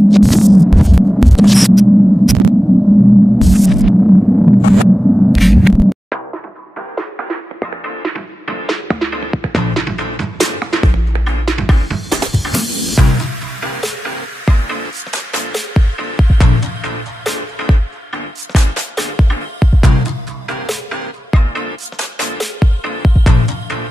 you